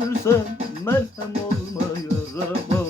görürsem merhem olma yarama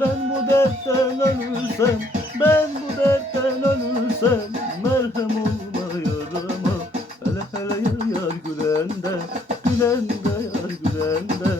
Ben bu dertten ölürsem ben bu dertten ölürsem merhem olma yarama Hele hele yar yar gülende gülende yar gülende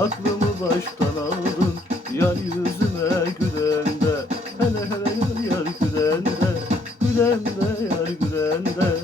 Aklımı baştan aldın yar yüzüme gül Gülende yar gülende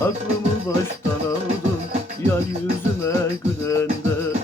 Aklımı baştan aldın Yar yüzüme gülende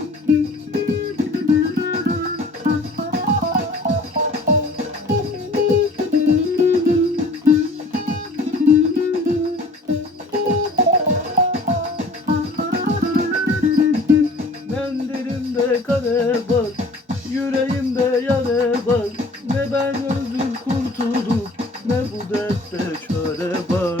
Mendilimde kare var Yüreğimde yare var. Ne ben öldüm kurtuldum Ne bu dertte çare var.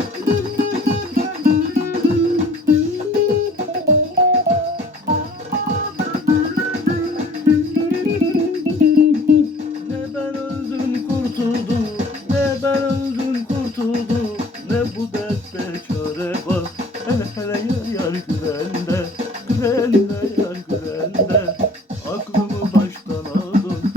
Ne ben öldüm kurtuldum Ne ben öldüm kurtuldum Ne bu dertte çare var. Hele hele yar yar güvende Güvende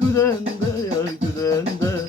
gülen de yar gülen de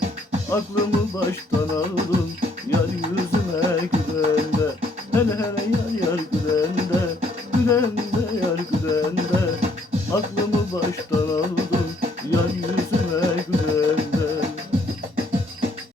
Aklımı baştan aldın. Yar yüzüme gülen de Hele hele yar yar gülen de Gülen de yar gülen de Aklımı baştan aldın. Yar yüzüme gülen